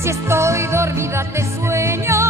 Si estoy dormida te sueño.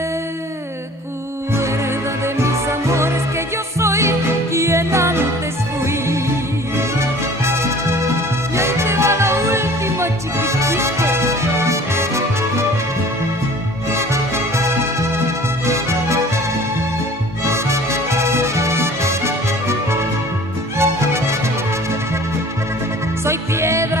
Soy piedra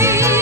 free.